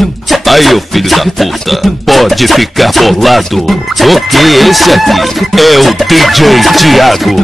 Aí, ô filho da puta, pode ficar bolado, porque esse aqui é o DJ Thiago.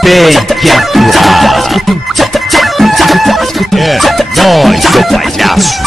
Tem que atuar. É nóis, seu palhaço.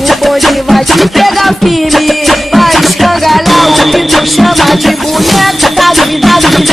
O bonde vai te pegar firme, vai escangalhar o que tu chama de boneca. Tá duvidado, me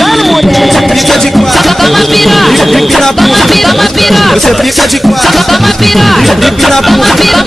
piranha, empina a toma bunda. Você fica de quatro, toma piranha, empina a toma bunda.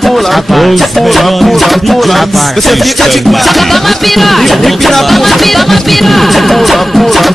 Pula, pula, pula, pula, pula. Você fica de quatro, toma piranha, empina a toma bunda. piranha. Pula,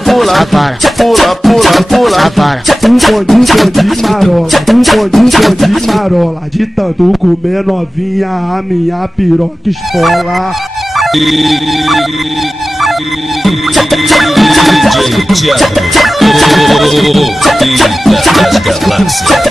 pula, pula, pula, pula, pula. Um pode, um pode marola, um pode, um pode marola. De tanto comer novinha, a minha piroca esfola. DJ Thiago, o Pinta das Galáxias.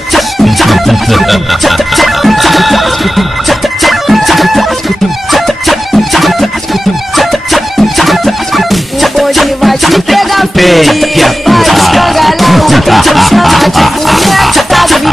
O bonde vai te pegar firme, vai escangalhar o que tu chama de boneca. Tá me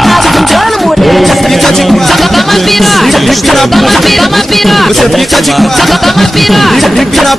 dando mulher. Fica de quatro, Toma piranha, empina a toma piranha, toma piranha, Você fica de quatro, toma piranha, empina a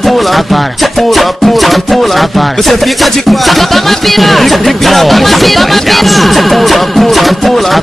Pula, pula, pula, pula, pula, pula. Você fica de quatro, Toma piranha, empina a toma piranha, toma piranha. Pula, pula, pula,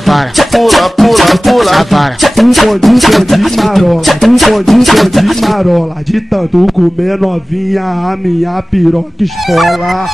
pula, pula, pula. Um pode, um pode marola, um pode, um pode marola. De tanto comer novinha, a minha piroca esfola.